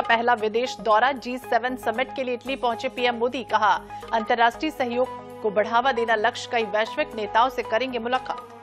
का पहला विदेश दौरा जी सेवन समिट के लिए इटली पहुँचे पीएम मोदी, कहा, अंतर्राष्ट्रीय सहयोग को बढ़ावा देना लक्ष्य कई वैश्विक नेताओं से करेंगे मुलाकात।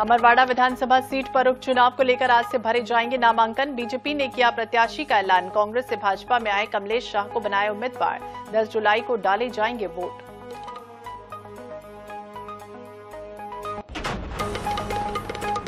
अमरवाड़ा विधानसभा सीट पर उपचुनाव को लेकर आज से भरे जाएँगे नामांकन। बीजेपी ने किया प्रत्याशी का ऐलान। कांग्रेस से भाजपा में आए कमलेश शाह को बनाए उम्मीदवार। 10 जुलाई को डाले जाएँगे वोट।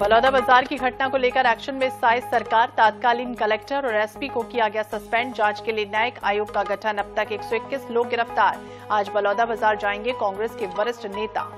बलौदा बाज़ार की घटना को लेकर एक्शन में साय सरकार। तात्कालीन कलेक्टर और एसपी को किया गया सस्पेंड। जाँच के लिए न्यायिक आयोग का गठन। अब तक 121 लोग गिरफ़्तार। आज बलौदा बाज़ार जाएँगे कांग्रेस के वरिष्ठ नेता।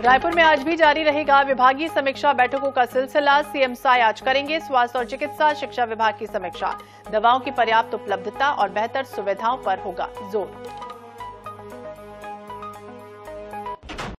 रायपुर में आज भी जारी रहेगा विभागीय समीक्षा बैठकों का सिलसिला। सीएम साय आज करेंगे स्वास्थ्य और चिकित्सा, शिक्षा विभाग की समीक्षा। दवाओं की पर्याप्त उपलब्धता और बेहतर सुविधाओं पर होगा ज़ोर।